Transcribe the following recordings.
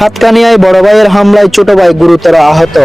সাতকানিয়ায় বড় ভাইয়ের হামলায় ছোট ভাই গুরুতর আহত।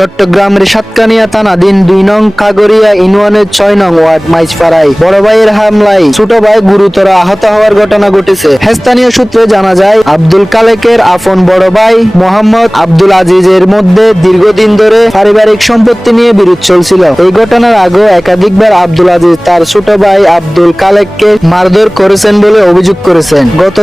চট্টগ্রামের সাতকানিয়া থানাধীন দুই নং কাগরিয়া ইউনিয়নের ছয় নং ওয়ার্ড মাইজপাড়ায় বড় ভাইয়ের হামলায় ছোট ভাই গুরুতর আহত হওয়ার ঘটনা ঘটেছে। স্থানীয় সূত্রে জানা যায়, আব্দুল কালেকের আপন বড় ভাই মোহাম্মদ আব্দুল আজিজের মধ্যে দীর্ঘদিন ধরে পারিবারিক সম্পত্তি নিয়ে বিরোধ চলছিল। এই ঘটনার আগে একাধিকবার আব্দুল আজিজ তার ছোট ভাই আব্দুল কালেককে মারধর করেছেন বলে অভিযোগ করেছেন। গত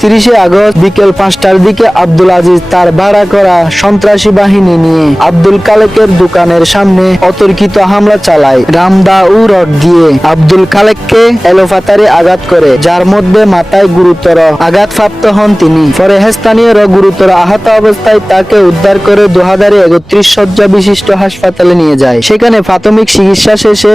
তিরিশে আগস্ট বিকেল পাঁচটার দিকে আব্দুল আজিজ তার ভাড়া করা সন্ত্রাসী বাহিনী নিয়ে আব্দুল কালেকের দোকানের সামনে অতর্কিত হামলা চালায় রামদা উ রড দিয়ে। আব্দুল কালেককে এলোফাতারে আঘাত করে, যার মধ্যে মাথায় গুরুতর আঘাতপ্রাপ্ত হন তিনি। পরে স্থানীয়রা গুরুতর আহত অবস্থায় তাকে উদ্ধার করে দোহাদারে একত্রিশ শয্যা বিশিষ্ট হাসপাতালে নিয়ে যায়। সেখানে প্রাথমিক চিকিৎসা শেষে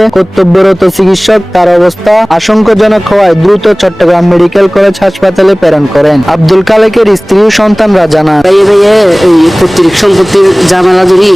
কর্তব্যরত চিকিৎসক তার অবস্থা আশঙ্কাজনক হওয়ায় দ্রুত চট্টগ্রাম মেডিকেল কলেজ হাসপাতালে প্রেরণ করেন। আব্দুল কালেকের স্ত্রী ও সন্তানরা জানান, ভাইয়ে ভাইয়ে, এই পৈতৃক সম্পত্তির জামালা ধরি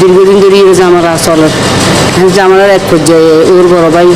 দীর্ঘদিন ধরে এই জামালা চলে। হ্যাঁ, জামালার এক পর্যায়ে ওর বড় ভাই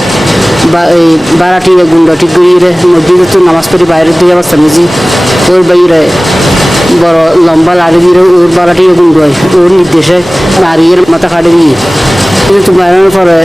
বা এই বারাটি গুন্ডা ঠিক করি রে মসজিদে তো নামাজ পড়ি বাইরে দিয়ে অবস্থা মেজি ওর বাইরে বড় লম্বা লাড়ি দিয়ে ওর বারাটি গুন্ডা ওর নির্দেশে নারীর মাথা কাটে দিয়ে। কিন্তু মারানোর পরে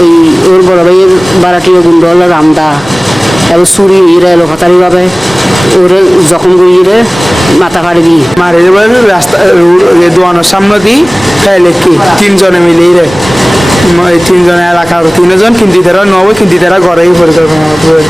ওই ওর বড় ভাইয়ের বারাটি গুন্ডা হলো রামদা। এবার চুরি ইরে এলো খাতারি ভাবে ওরে জখম করিয়ে মাথা কাটে দিয়ে মারে রাস্তা দোয়ানোর সামনে দিই খাইলে কি? তিনজনে মিলে রে ম- এই তিনজনে এলাকার তিনজন, কিন্তু তারা নব কিন্তু তারা ঘরেই পরিকল্পনা করে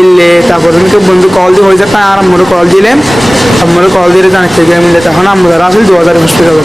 ইলে, তারপর বন্ধু কল দিয়ে হয়েছে তা আর আমরা কল দিলেন। আমরা কল দিয়ে জানাতে থেকে মিলে, তখন আমরা আসলে দু হাজার হসপিটালে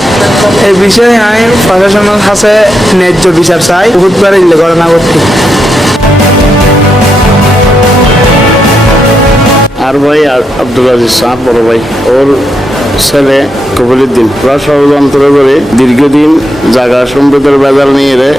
এই বিষয়ে আমি প্রশাসনের কাছে ন্যায্য বিচার চাই। বহুতবার ইলে ঘটনা করতে আর ভাই আব্দুল আজিজ সাহ বড় ভাই। ওর ছেলে কবিরুদ্দিন ওরা ষড়যন্ত্র করে দীর্ঘদিন জায়গা সম্পদের বাজার নিয়ে রে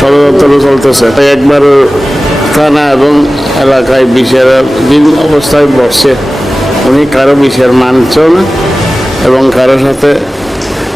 ষড়যন্ত্র চলতেছে। তাই একবার থানা এবং এলাকায় বিষের দিন অবস্থায় বসছে উনি কারও বিষের মানছেও না এবং কারও সাথে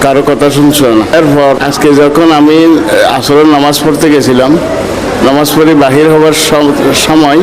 কারও কথা শুনছিল না। এরপর আজকে যখন আমি আসলে নামাজ পড়তে গেছিলাম, নামাজ পড়ে বাহির সম- সময়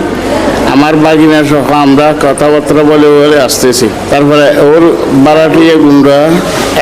আমার বাগিনা সহ আমরা কথাবার্তা বলে বলে আসতেছি। তারপরে ওর বারাটিয়া গুন্ডা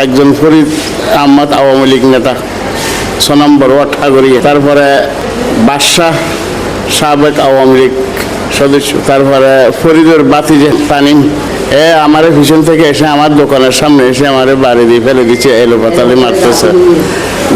একজন ফরিদ আহমদ আওয়ামী লীগ নেতা, ছ নম্বর ঠাকুরিয়া তারপরে বাদশাহ সাবেক আওয়ামী লীগ সদস্য। তারপরে ফরিদের বাতি যে পানি। এ আমার পিছন থেকে এসে আমার দোকানের সামনে এসে আমার বাড়ি দিয়ে ফেলে দিচ্ছে এলো পাতালি মারতেছে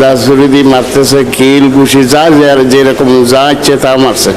দাসুরি দিয়ে মারতেছে কিল ঘুষি, যা যার যেরকম যা ইচ্ছে তা মারছে।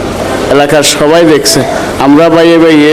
এলাকার সবাই দেখছে। আমরা বাইয়ে বাইয়ে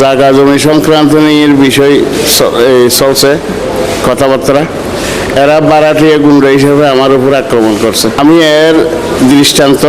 জাগা জমি সংক্রান্ত নিয়ে বিষয় চলছে কথাবার্তা। এরা বারাটিয়া গুন্ডা হিসেবে আমার উপর আক্রমণ করছে। আমি এর দৃষ্টান্ত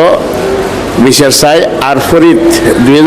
বিচার চাই। আর ফরিদ, দুই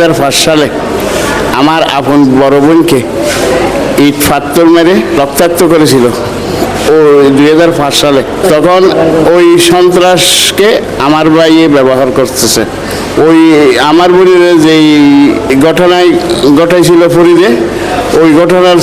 সালে আমার আপন বড় বোনকে ইট ফাত্তর মেরে রক্তাক্ত করেছিল। ও দু হাজার পাঁচ সালে। তখন ওই সন্ত্রাসকে আমার ভাইয়ে ব্যবহার করতেছে। ওই আমার বোনের যেই ঘটনায় ঘটাইছিল ফরিদে, ওই ঘটনার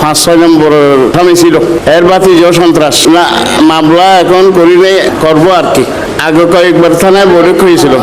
পাঁচ, ছয় নম্বর থামে ছিল। এর বাতি যে সন্ত্রাস। না, মামলা এখন করিলে করব আর কি। আগে কয়েকবার থানায় বড় হয়েছিল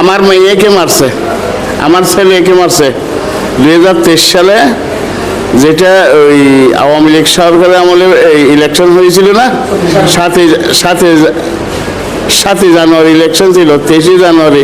আমার মেয়েকে মারছে, আমার ছেলেকে মারছে। দুই হাজার তেইশ সালে যেটা ওই আওয়ামী লীগ সরকারের আমলে ইলেকশন হয়েছিল না সাথে সাতই সাতই জানুয়ারি ইলেকশন ছিল তেইশে জানুয়ারি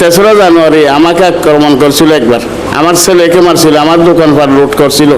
তেসরা জানুয়ারি আমাকে আক্রমণ করছিল একবার। আমার ছেলেকে মারছিল, আমার দোকানপাট লুট করছিল।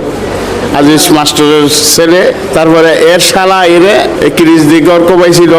আজিজ মাস্টারের ছেলে, তারপরে এর শালা এরে ক্রিজ দিকে অর্ক পাইছিল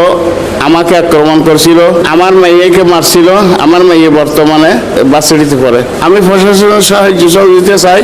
আমাকে আক্রমণ করছিল। আমার মেয়েকে মারছিল, আমার মেয়ে বর্তমানে বাসিটিতে পড়ে। আমি প্রশাসনের সাহায্য সহযোগিতা চাই।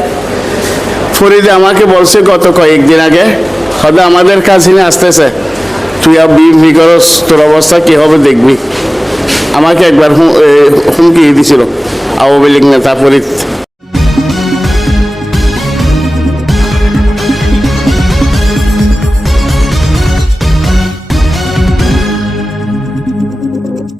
ফরিদে আমাকে বলছে, গত কয়েকদিন আগে, হয়তো আমাদের কাছে আসতেছে। তুই আর বিএমপি করস, তোর অবস্থা কি হবে দেখবি। আমাকে একবার হুমকি দিয়েছিল আওয়ামী লীগ নেতা ফরিদ।